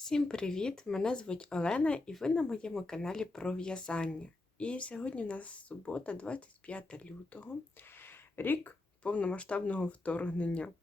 Всім привіт! Мене звуть Олена і ви на моєму каналі про в'язання. І сьогодні у нас субота, 25 лютого, рік повномасштабного вторгнення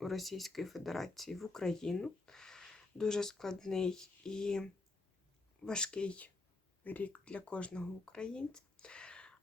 Російської Федерації в Україну. Дуже складний і важкий рік для кожного українця.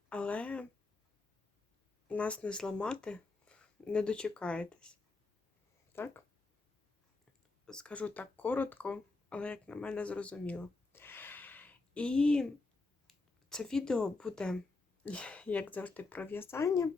Але нас не зламати, не дочекаєтесь. Так? Скажу так коротко, але, як на мене, зрозуміло. І це відео буде, як завжди, про в'язання.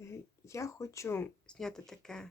Е, Я хочу зняти таке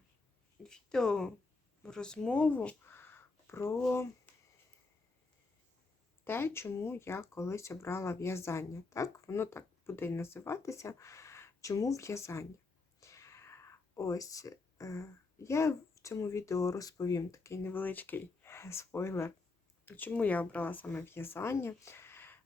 відео, розмову про те, чому я колись обрала в'язання. Так, воно так буде і називатися, чому в'язання. Ось, е, я в цьому відео розповім такий невеличкий спойлер, чому я обрала саме в'язання,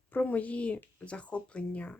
про мої захоплення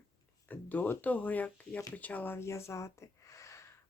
до того, як я почала в'язати,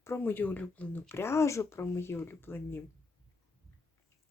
про мою улюблену пряжу, про мої улюблені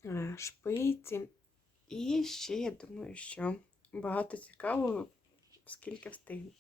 е, шпиці. І ще, я думаю, що багато цікавого, скільки встигну.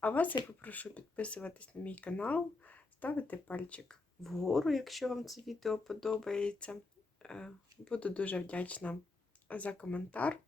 А вас я попрошу підписуватись на мій канал, ставити пальчик вгору, якщо вам це відео подобається. Е, буду дуже вдячна за коментар.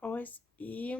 Ось і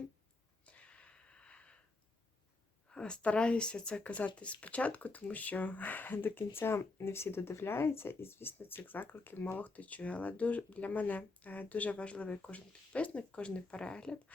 стараюся це казати спочатку, тому що до кінця не всі додивляються, і, звісно, цих закликів мало хто чує. Але дуже, для мене е, дуже важливий кожен підписник, кожен перегляд.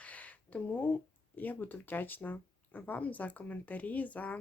Тому я буду вдячна вам за коментарі, за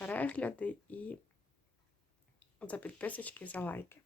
перегляди і за підписочки, за лайки.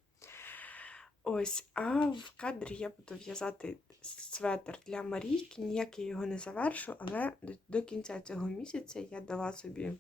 Ось, а в кадрі я буду в'язати светр для Марійки, ніяк я його не завершу, але до кінця цього місяця я дала собі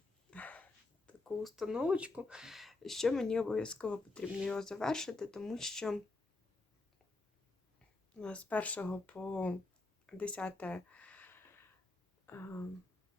таку установочку, що мені обов'язково потрібно його завершити, тому що з 1 по 10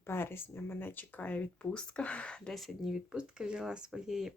березня мене чекає відпустка. 10 днів відпустки взяла своєї.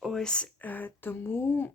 Ось е, тому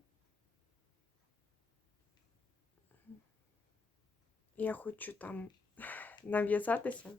я хочу там нав'язатися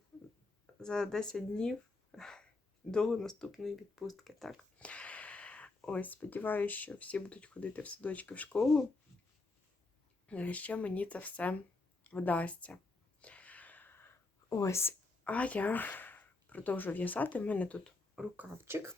за 10 днів до наступної відпустки. так. Ось, сподіваюся, що всі будуть ходити в садочки в школу, що мені це все вдасться. Ось, а я продовжу в'язати. У мене тут рукавчик.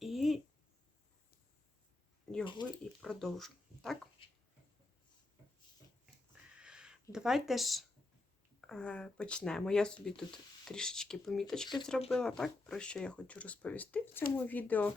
І його і продовжу, так? Давайте ж е, почнемо. Я собі тут трішечки поміточки зробила, так, про що я хочу розповісти в цьому відео.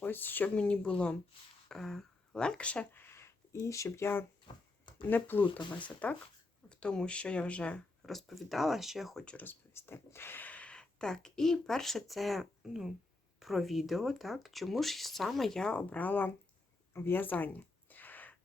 Ось, щоб мені було е, легше, і щоб я не плуталася, так, в тому, що я вже розповідала, що я хочу розповісти. Так, і перше, це, ну, про відео, так, чому ж саме я обрала в'язання?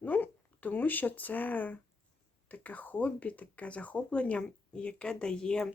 Ну, тому що це таке хобі, таке захоплення, яке дає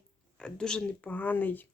дуже непоганий,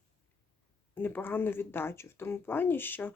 непогану віддачу. В тому плані, що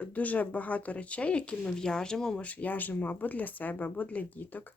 дуже багато речей, які ми в'яжемо, ми ж в'яжемо або для себе, або для діток,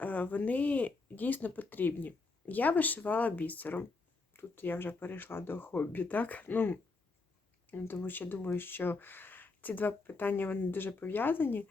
е, вони дійсно потрібні. Я вишивала бісером. Тут я вже перейшла до хобі, так? Ну, тому що думаю, що ці два питання вони дуже пов'язані.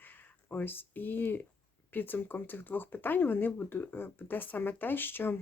Ось, І підсумком цих двох питань вони буду, е, буде саме те, що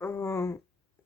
о,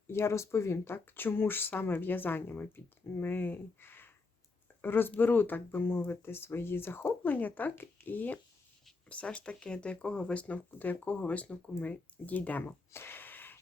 я розповім, так, чому ж саме в'язання ми, під, ми розберу, так би мовити, свої захоплення, так, і все ж таки до якого висновку, до якого висновку ми дійдемо.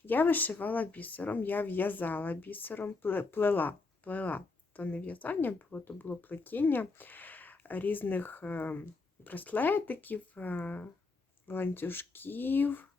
Я вишивала бісером, я в'язала бісером, плела. плела. То не в'язання було, то було плетіння різних е, браслетиків, е, ланцюжків,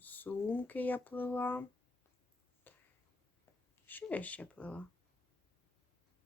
сумки я плела. Що я ще плела?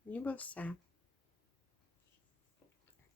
Ніби все.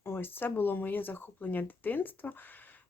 Ось це було моє захоплення дитинства.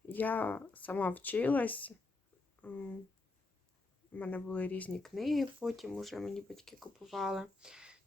Я сама вчилась. У мене були різні книги, потім уже мені батьки купували.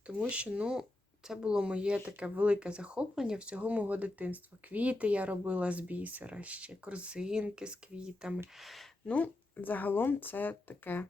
Тому що, ну, це було моє таке велике захоплення всього мого дитинства. Квіти я робила з бісера ще, корзинки з квітами. Ну, загалом це таке,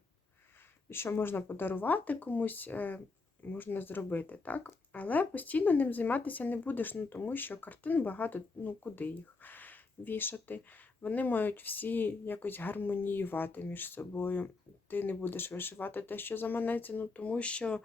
що можна подарувати комусь, е, можна зробити, так? Але постійно ним займатися не будеш, ну тому що картин багато, ну куди їх вішати. Вони мають всі якось гармоніювати між собою. Ти не будеш вишивати те, що заманеться, ну тому що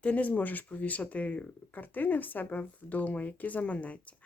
ти не зможеш повішати картини в себе вдома, які заманеться.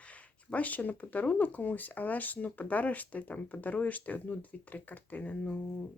Хіба що на подарунок комусь, але ж ну, подариш ти там, подаруєш ти одну, дві, три картини. Ну,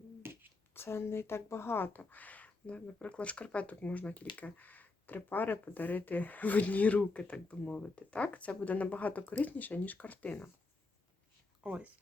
це не так багато. На- Наприклад, шкарпеток можна тільки три пари подарити в одні руки, так би мовити. Так? Це буде набагато корисніше, ніж картина. Ось.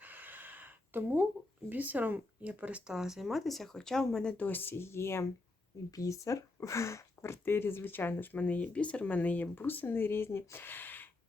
Тому бісером я перестала займатися, хоча в мене досі є бісер в квартирі. Звичайно ж, в мене є бісер, в мене є бусини різні.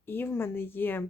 І в мене є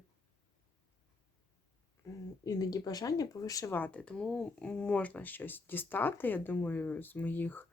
іноді бажання повишивати. Тому можна щось дістати, я думаю, з моїх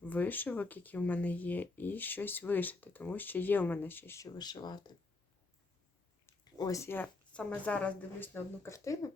вишивок, які в мене є, і щось вишити, тому що є в мене ще що вишивати. Ось я саме зараз дивлюсь на одну картину.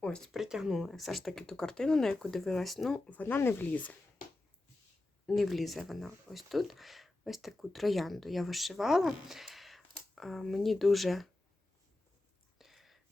Ось, притягнула все ж таки ту картину, на яку дивилась. Ну, вона не влізе. Не влізе вона ось тут. Ось таку троянду я вишивала. Мені дуже,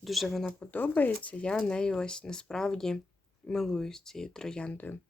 дуже вона подобається. Я нею ось насправді милуюсь цією трояндою.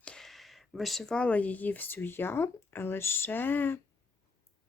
Вишивала її всю я, лише,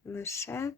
лише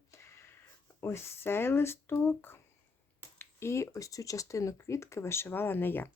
ось цей листок і ось цю частину квітки вишивала не я.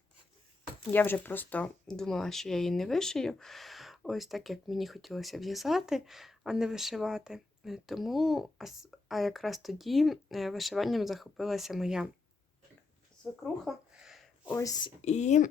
Я вже просто думала, що я її не вишию. Ось так, як мені хотілося в'язати, а не вишивати. Тому, а якраз тоді е, вишиванням захопилася моя свекруха. Ось, і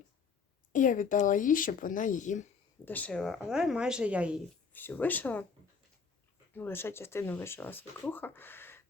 я віддала їй, щоб вона її дошила. Але майже я її всю вишила. Лише частину вишила свекруха.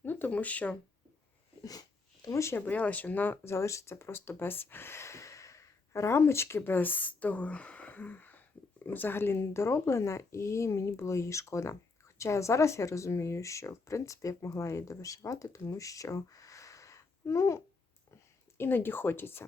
Ну, тому що, тому що я боялася, що вона залишиться просто без рамочки, без того взагалі недороблена, і мені було її шкода. Хоча зараз я розумію, що в принципі я б могла її довишивати, тому що, ну, іноді хочеться.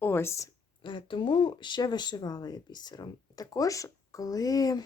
Ось. Е, Тому ще вишивала я бісером. Також, коли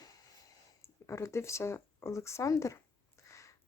родився Олександр,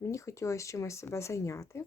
мені хотілося чимось себе зайняти.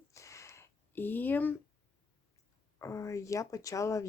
І е, я почала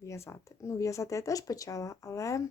в'язати. Ну, в'язати я теж почала, але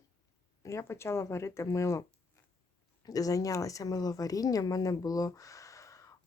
я почала варити мило. Зайнялася миловарінням. У мене було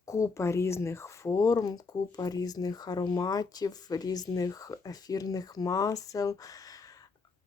купа різних форм, купа різних ароматів, різних ефірних масел.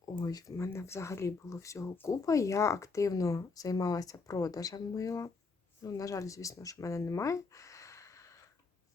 Ой, в мене взагалі було всього купа. Я активно займалася продажем мила. Ну, на жаль, звісно, що в мене немає.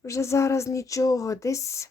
Вже зараз нічого. Десь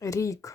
рік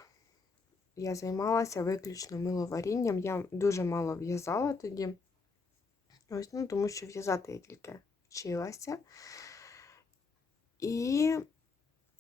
я займалася виключно миловарінням. Я дуже мало в'язала тоді. Ось, ну, тому що в'язати я тільки вчилася. І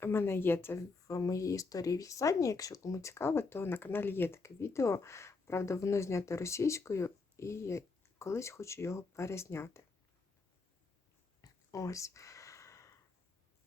в мене є це в моїй історії в'язання. Якщо кому цікаво, то на каналі є таке відео. Правда, воно знято російською, і я колись хочу його перезняти. Ось.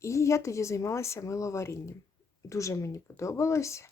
І я тоді займалася миловарінням. Дуже мені подобалось.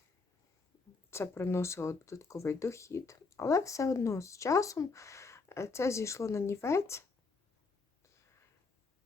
Це приносило додатковий дохід. Але все одно з часом е, це зійшло на нівець.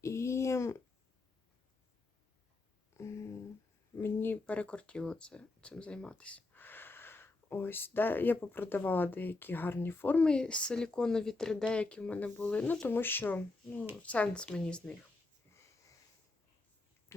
І мені перекортіло це, цим займатися. Ось, да, я попродавала деякі гарні форми силіконові 3D, які в мене були. Ну, тому що ну, сенс мені з них.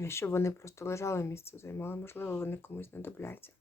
Щоб вони просто лежали, місце займали, можливо, вони комусь знадобляться.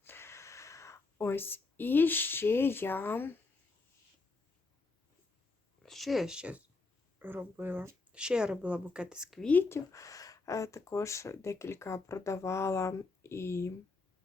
Ось, і ще я. Що я ще робила? Ще я робила букети з квітів, е, також декілька продавала, і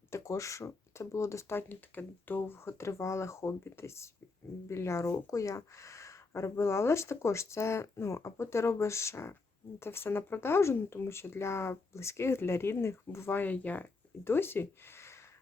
також це було достатньо таке довготривале хобі, десь біля року я робила. Але ж також це, ну, або ти робиш е, це все на продажу, ну, тому що для близьких, для рідних буває я і досі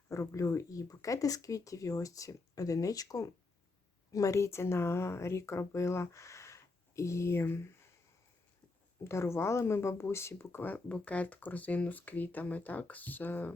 роблю і букети з квітів, і ось одиничку Марійці на рік робила і дарували ми бабусі букет, корзину з квітами, так, з е,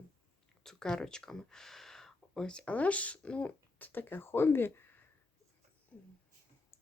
цукерочками. Ось, але ж, ну, це таке хобі.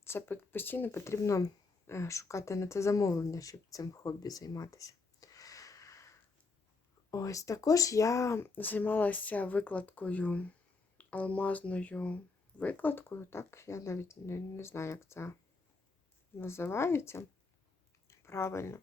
Це постійно потрібно е, шукати на це замовлення, щоб цим хобі займатися. Ось також я займалася викладкою, алмазною викладкою, так, я навіть не, не знаю, як це називається правильно.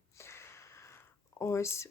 Ось,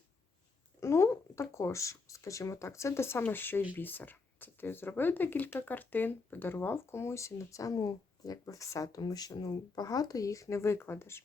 ну, також, скажімо так, це те саме, що і бісер. Це ти зробив декілька картин, подарував комусь і на цьому якби все, тому що ну, багато їх не викладеш.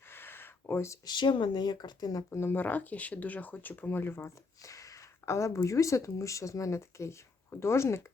Ось, ще в мене є картина по номерах, я ще дуже хочу помалювати. Але боюся, тому що з мене такий художник,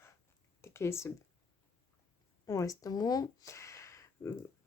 такий собі. Ось, тому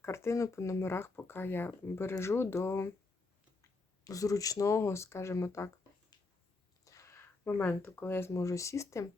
картину по номерах поки я бережу до зручного, скажімо так, моменту, коли я зможу сісти,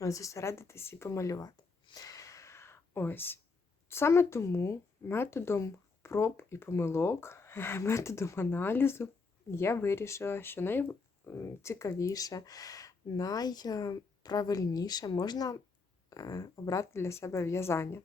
зосередитись і помалювати. Ось. Саме тому методом проб і помилок, методом аналізу я вирішила, що найцікавіше, найправильніше можна е, обрати для себе в'язання.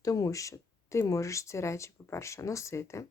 Тому що ти можеш ці речі, по-перше, носити,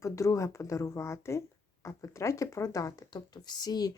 по-друге, подарувати, а по-третє, продати. Тобто всі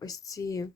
ось ці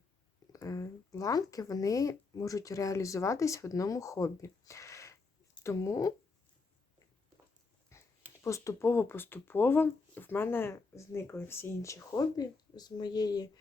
е, ланки вони можуть реалізуватись в одному хобі. Тому поступово-поступово в мене зникли всі інші хобі з моєї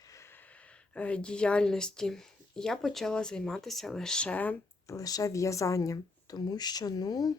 е, діяльності. Я почала займатися лише, лише в'язанням, тому що, ну,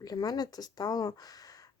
для мене це стало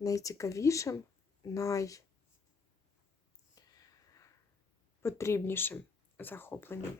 найцікавішим, найпотрібнішим захопленням.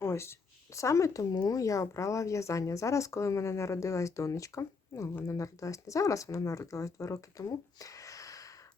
Ось. Саме тому я обрала в'язання. Зараз, коли в мене народилась донечка, ну, вона народилась не зараз, вона народилась два роки тому.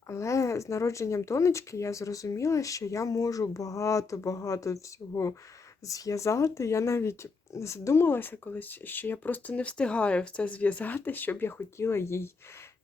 Але з народженням донечки я зрозуміла, що я можу багато-багато всього зв'язати. Я навіть задумалася колись, що я просто не встигаю все зв'язати, щоб я хотіла їй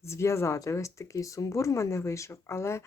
зв'язати. Ось такий сумбур в мене вийшов. Але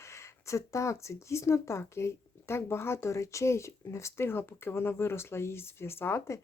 це так, це дійсно так. Я так багато речей не встигла, поки вона виросла її зв'язати.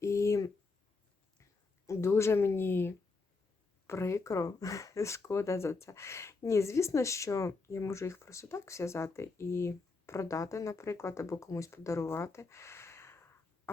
І дуже мені прикро, шкода за це. Ні, звісно, що я можу їх просто так зв'язати і продати, наприклад, або комусь подарувати.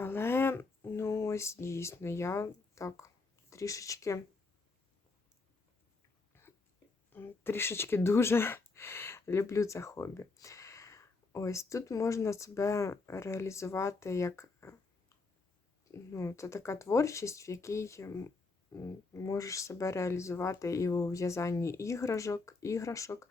Але, ну, ось дійсно, я так трішечки, трішечки дуже люблю це хобі. Ось тут можна себе реалізувати як ну, це така творчість, в якій можеш себе реалізувати і у в'язанні іграшок, іграшок.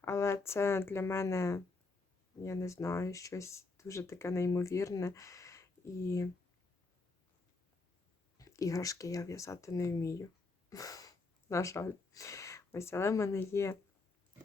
Але це для мене, я не знаю, щось дуже таке неймовірне. І іграшки я в'язати не вмію. На жаль. Ось, але в мене є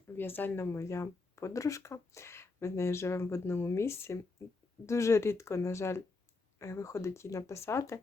в'язальна моя подружка. Ми з нею живемо в одному місці. Дуже рідко, на жаль, виходить їй написати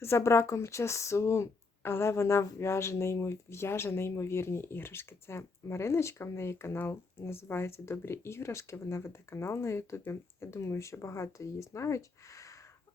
за браком часу, але вона в'яже неймо... в'яже неймовірні іграшки. Це Мариночка, в неї канал називається Добрі іграшки. Вона веде канал на Ютубі. Я думаю, що багато її знають.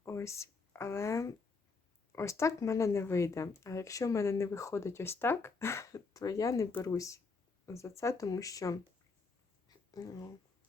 Ось, але ось так в мене не вийде. А якщо в мене не виходить ось так, то я не берусь за це, тому що.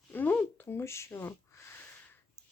Ну, тому що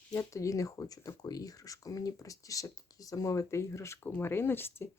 я тоді не хочу таку іграшку. Мені простіше тоді замовити іграшку Мариночці.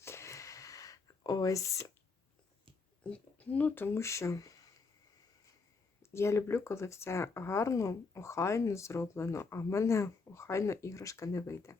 Ось. Ну, тому що я люблю, коли все гарно, охайно зроблено, а в мене охайно іграшка не вийде.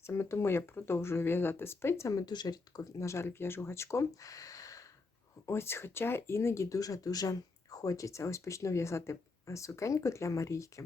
Саме тому я продовжую в'язати спицями, дуже рідко, на жаль, в'яжу гачком. Ось, хоча іноді дуже-дуже хочеться. Ось почну в'язати сукеньку для Марійки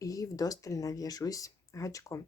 і вдосталь нав'яжусь гачком.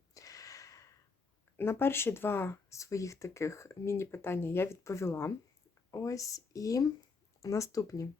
На перші два своїх таких міні-питання я відповіла. Ось і наступні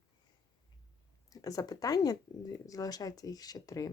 запитання, залишається їх ще три.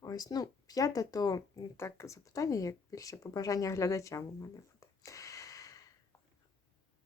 Ось, ну, п'яте то не так запитання, як більше побажання глядачам у мене буде.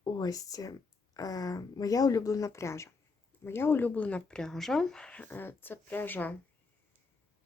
Ось е, моя улюблена пряжа. Моя улюблена пряжа е, це пряжа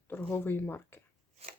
торгової марки.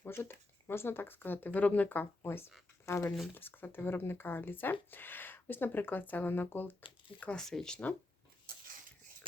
Можете, можна так сказати, виробника. Ось, правильно буде сказати, виробника Alize. Ось, наприклад, це Lana Gold класична.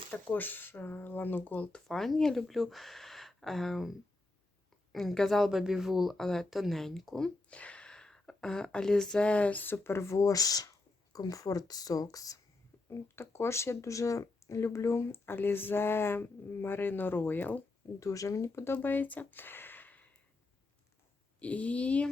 Також е, Lana Gold Fine я люблю. Е, Gazal Baby Wool, але тоненьку. Е, Alize Superwash Comfort Socks. Також я дуже люблю. Alize Merino Royal. Дуже мені подобається. І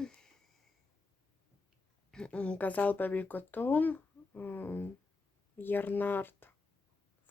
Gazal Baby Cotton Yarnard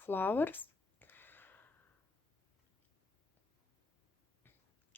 Flowers.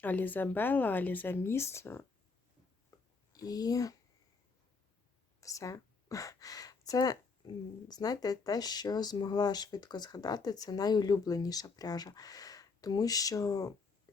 Алізабела, Аліза Міс і все. Це, знаєте, те, що змогла швидко згадати, це найулюбленіша пряжа. Тому що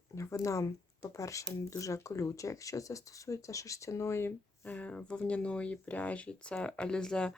вона, по-перше, не дуже колюча, якщо це стосується шерстяної е, вовняної пряжі. Це Alize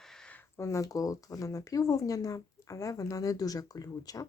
Lana Gold, вона напіввовняна, але вона не дуже колюча.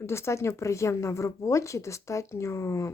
Достатньо приємна в роботі, достатньо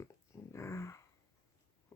е,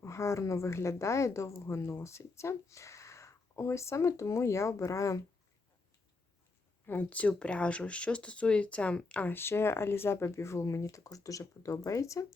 гарно виглядає, довго носиться. Ось саме тому я обираю цю пряжу. Що стосується, а, ще Alize Baby Wool мені також дуже подобається.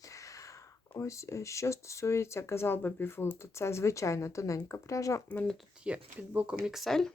Ось, е, що стосується Gazal Baby Wool, то це звичайна тоненька пряжа. У мене тут є під боком XL.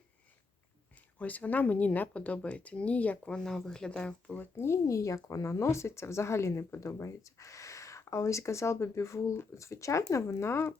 Ось вона мені не подобається. Ні як вона виглядає в полотні, ні як вона носиться, взагалі не подобається. А ось Gazal Baby Wool, звичайно, вона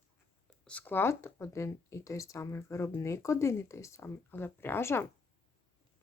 склад один і той самий, виробник один і той самий, але пряжа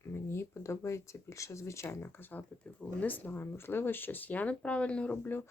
мені подобається більше, Gazal Baby Wool. Не знаю, можливо, щось я неправильно роблю,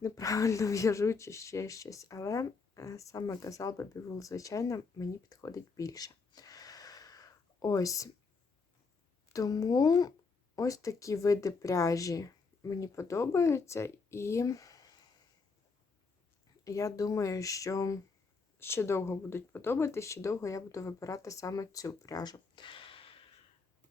неправильно в'яжу чи ще щось. Але е, саме Baby Wool, звичайно, мені підходить більше. Ось. Тому ось такі види пряжі мені подобаються, і я думаю, що ще довго будуть подобатися, ще довго я буду вибирати саме цю пряжу.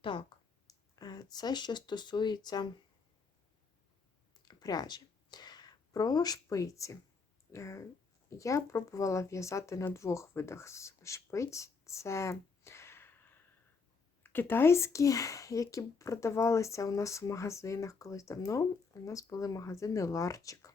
Так, е, це що стосується пряжі. Про шпиці. Е, я пробувала в'язати на двох видах шпиць. Це китайські, які продавалися у нас в магазинах колись давно. У нас були магазини Ларчик.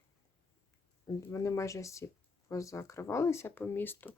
Вони майже всі позакривалися по місту,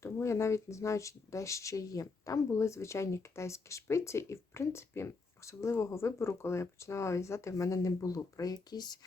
тому я навіть не знаю, де ще є. Там були звичайні китайські шпиці, і, в принципі, особливого вибору, коли я починала в'язати, в мене не було. Про якісь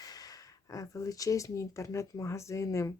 е, величезні інтернет-магазини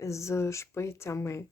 з шпицями,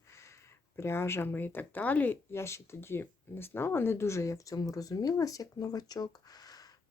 пряжами і так далі. Я ще тоді не знала, не дуже я в цьому розумілася, як новачок.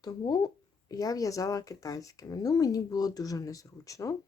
Тому я в'язала китайськими. Ну, мені було дуже незручно.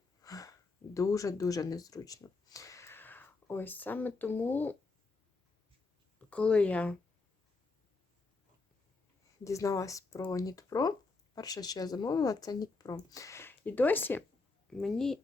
Дуже-дуже незручно. Ось саме тому, коли я дізналась про Нітпро, перше, що я замовила, це Нітпро. І досі мені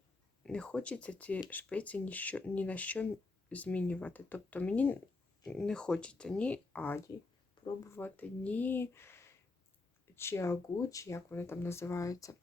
не хочеться ці шпиці ні, що, ні на що змінювати. Тобто мені не хочеться ні Аді пробувати, ні Чіагу, чи як вони там називаються.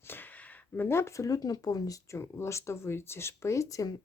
Мене абсолютно повністю влаштовують ці шпиці.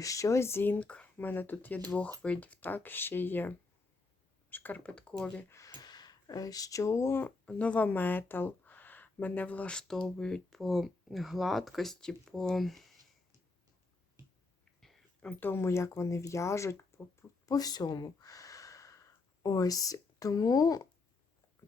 Що зінк, у мене тут є двох видів, так, ще є шкарпеткові. Що нова метал мене влаштовують по гладкості, по тому, як вони в'яжуть, по, по, по всьому. Ось, тому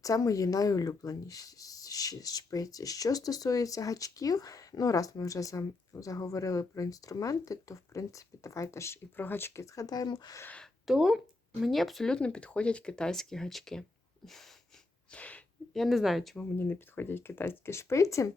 це мої найулюбленіші шпиці. Що стосується гачків, ну, раз ми вже заговорили про інструменти, то, в принципі, давайте ж і про гачки згадаємо, то мені абсолютно підходять китайські гачки. Я не знаю, чому мені не підходять китайські шпиці,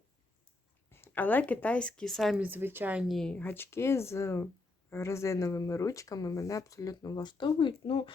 але китайські самі звичайні гачки з резиновими ручками мене абсолютно влаштовують. Ну,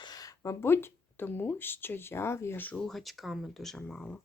мабуть, тому що я в'яжу гачками дуже мало.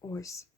Ось.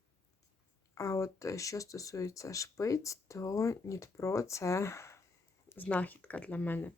А от е, що стосується шпиць, то Нітпро це знахідка для мене.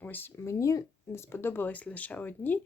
Ось мені не сподобались лише одні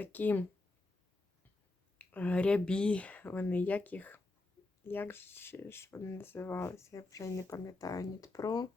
такі е, рябі, вони як їх, як ж вони називалися, я вже не пам'ятаю Нітпро.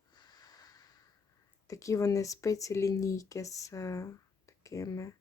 Такі вони спиці лінійки з е, такими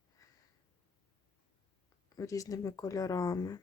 різними кольорами.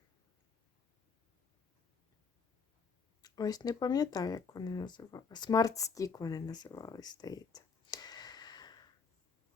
Ось не пам'ятаю, як вони називали. Smart Stick вони називались, здається.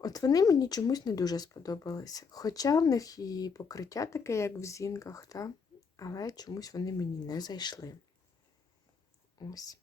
От вони мені чомусь не дуже сподобалися. Хоча в них і покриття таке, як в зінках, та? але чомусь вони мені не зайшли. Ось.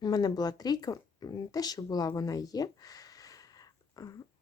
У мене була трійка, не те, що була, вона є,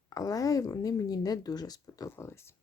але вони мені не дуже сподобались.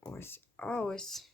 Ось. А ось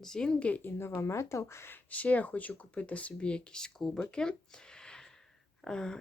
Зінги і Nova Metal. Ще я хочу купити собі якісь кубики.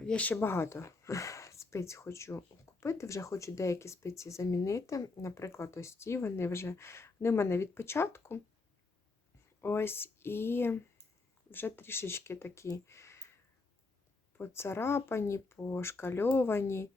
Я ще багато спиць хочу купити, вже хочу деякі спиці замінити. Наприклад, ось ці вони вже вони в мене від початку. Ось, і вже трішечки такі поцарапані, пошкальовані,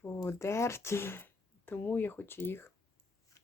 подерті, тому я хочу їх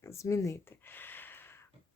змінити.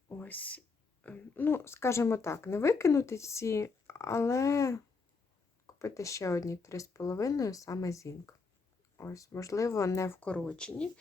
Ось, ем, ну, скажімо так, не викинути всі, але купити ще одні 3,5 саме зінк. Ось, можливо, не вкорочені,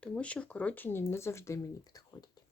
тому що вкорочені не завжди мені підходять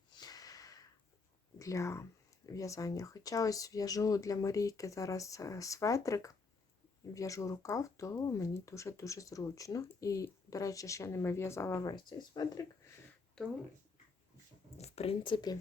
для в'язання. Хоча ось в'яжу для Марійки зараз е, светрик, в'яжу рукав, то мені дуже-дуже зручно. І, до речі, ж я ними в'язала весь цей светрик, то, в принципі,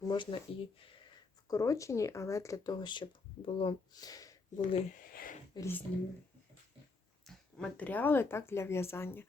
можна і вкорочені, але для того, щоб було, були різні матеріали так, для в'язання,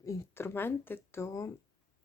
інструменти, то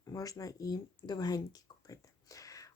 можна і довгенькі купити.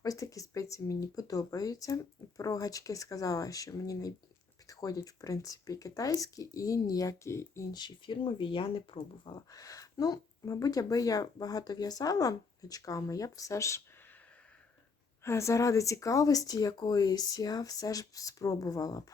Ось такі спиці мені подобаються. Про гачки сказала, що мені не підходять, в принципі, китайські і ніякі інші фірмові я не пробувала. Ну, мабуть, аби я багато в'язала гачками, я б все ж е, заради цікавості якоїсь, я все ж спробувала б.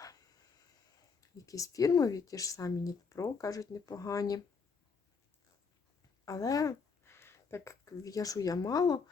Якісь фірмові, ті ж самі Нітпро, кажуть, непогані. Але, так як в'яжу я мало,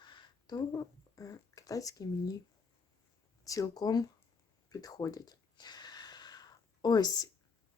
то е, китайські мені цілком підходять. Ось.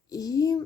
І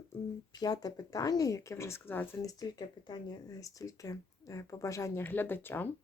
п'яте питання, як я вже сказала, це не стільки питання, не стільки е, побажання глядачам.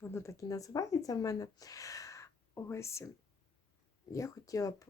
Воно так і називається в мене. Ось я хотіла б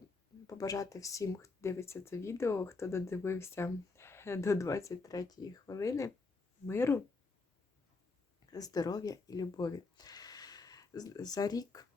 побажати всім, хто дивиться це відео, хто додивився до 23-ї хвилини миру, здоров'я і любові. За рік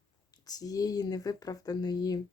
цієї невиправданої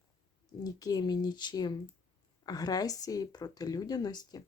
ніким і нічим агресії проти людяності.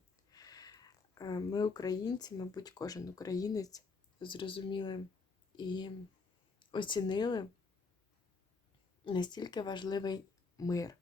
Е, ми, українці, мабуть, кожен українець зрозуміли і оцінили настільки важливий мир.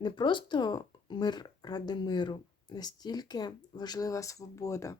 Не просто мир ради миру, настільки важлива свобода.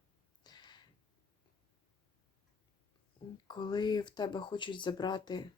Коли в тебе хочуть забрати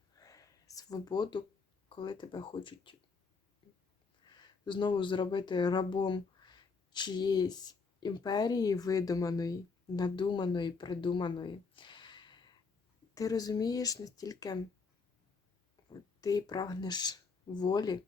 свободу, коли тебе хочуть знову зробити рабом чиєїсь імперії видуманої, надуманої, придуманої. Ти розумієш, настільки ти прагнеш волі,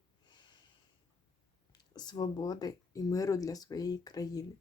свободи і миру для своєї країни.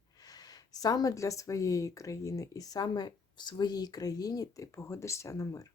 Саме для своєї країни, і саме в своїй країні ти погодишся на мир.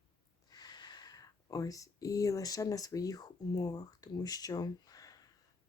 Ось, і лише на своїх умовах, тому що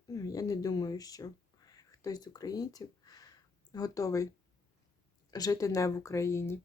ну, я не думаю, що хтось з українців готовий жити не в Україні.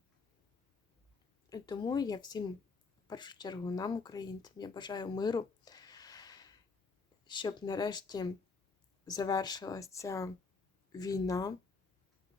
І тому я всім, в першу чергу, нам, українцям, я бажаю миру, щоб нарешті завершилася війна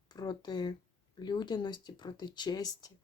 проти людяності, проти честі,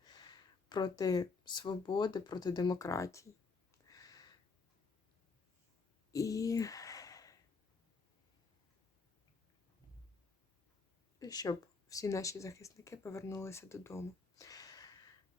проти свободи, проти демократії. І щоб всі наші захисники повернулися додому.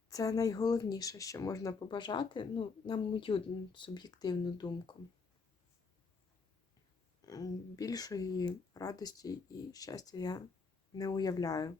Це найголовніше, що можна побажати, ну, на мою суб'єктивну думку. Більшої радості і щастя я не уявляю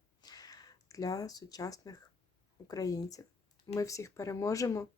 для сучасних українців. Ми всіх переможемо.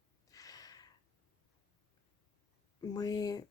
Ми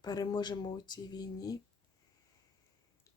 переможемо у цій війні.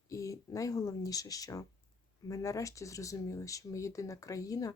І найголовніше, що ми нарешті зрозуміли, що ми єдина країна,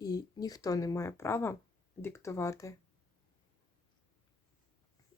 і ніхто не має права диктувати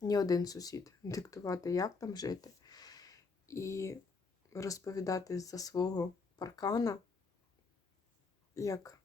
ні один сусід, диктувати, як там жити, і розповідати за свого паркана, як,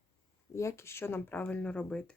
як і що нам правильно робити.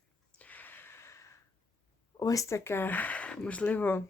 Ось таке, можливо,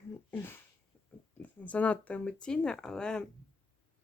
занадто емоційне, але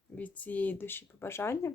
від цієї душі побажання.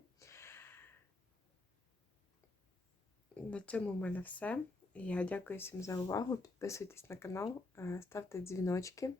На цьому в мене все. Я дякую всім за увагу. Підписуйтесь на канал, е, ставте дзвіночки,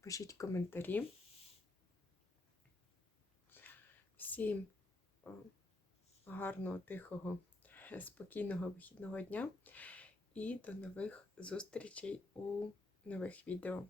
пишіть коментарі. Всім е, гарного, тихого, спокійного вихідного дня і до нових зустрічей у нових відео.